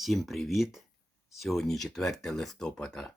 Всім привіт! Сьогодні 4 листопада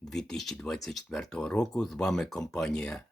2024 року. З вами компанія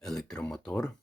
Електромотор.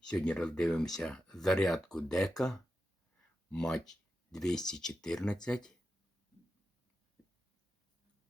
Сьогодні роздивимося зарядку дека Матч 214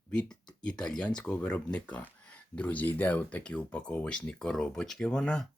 від італійського виробника. Друзі, йде отакі упаковочні коробочки вона.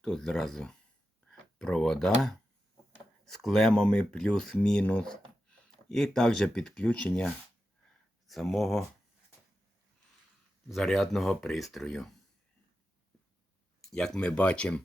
Тут зразу провода з клемами плюс-мінус. І також підключення самого зарядного пристрою. Як ми бачимо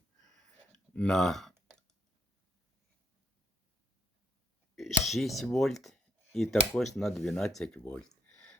на 6 вольт і також на 12 вольт.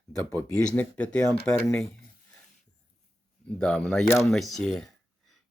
Запобіжник 5 амперний. Да, в наявності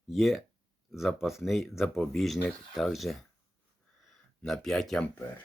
є запасний запобіжник також на 5 ампер.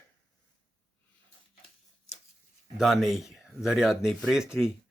Даний зарядний пристрій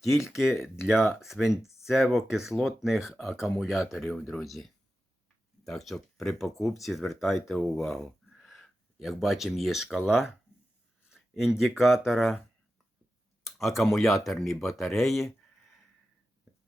тільки для свинцево-кислотних акумуляторів, друзі. Так що при покупці звертайте увагу. Як бачимо, є шкала індикатора, акумуляторні батареї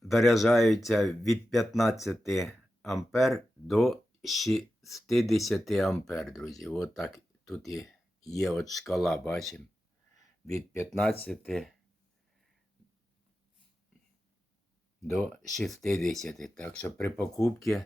заряджаються від 15 ампер до 60 ампер, друзі. От так тут і є от шкала, бачимо. Від 15 до 60. Так що при покупці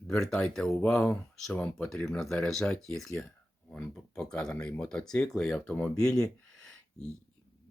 звертайте увагу, що вам потрібно заряджати, якщо вон показано і мотоцикли, і автомобілі,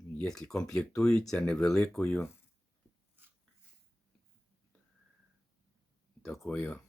якщо комплектується невеликою такою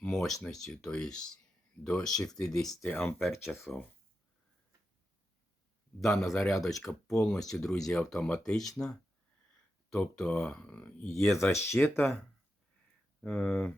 мощностью, то есть до 60 ампер часов. Дана зарядочка повністю, друзі, автоматична. Тобто є защита. Е,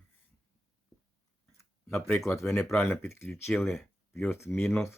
Наприклад, ви неправильно підключили плюс-мінус.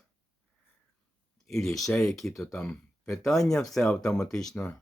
І ще які-то там питання, все автоматично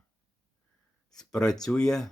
спрацює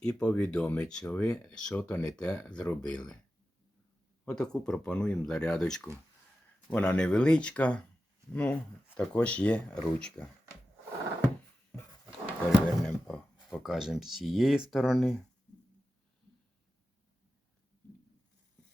і повідомить, що ви що-то не те зробили. Отаку пропонуємо зарядочку. Вона невеличка, ну, також є ручка. Перевернемо, покажемо з цієї сторони.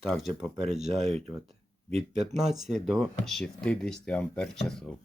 Також попереджають от, від 15 до 60 ампер часов.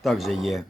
Також є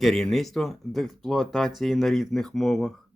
керівництво з експлуатації на різних мовах.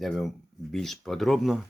Де ви більш подробно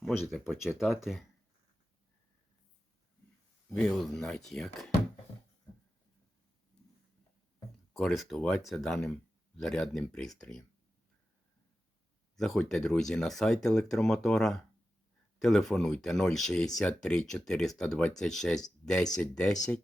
можете почитати. Ви узнаєте, як користуватися даним зарядним пристроєм. Заходьте, друзі, на сайт електромотора. Телефонуйте 063 426 1010.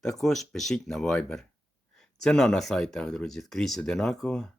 Також пишіть на Viber. Ціна на сайтах, друзі, скрізь одинакова.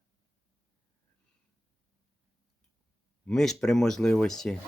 Ми ж при можливості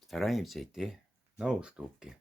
стараємося йти на уступки.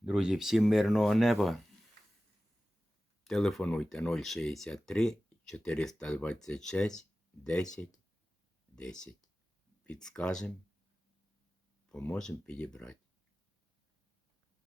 Друзі, всім мирного неба. Телефонуйте 063 426 10 10. Підскажемо, поможемо підібрати.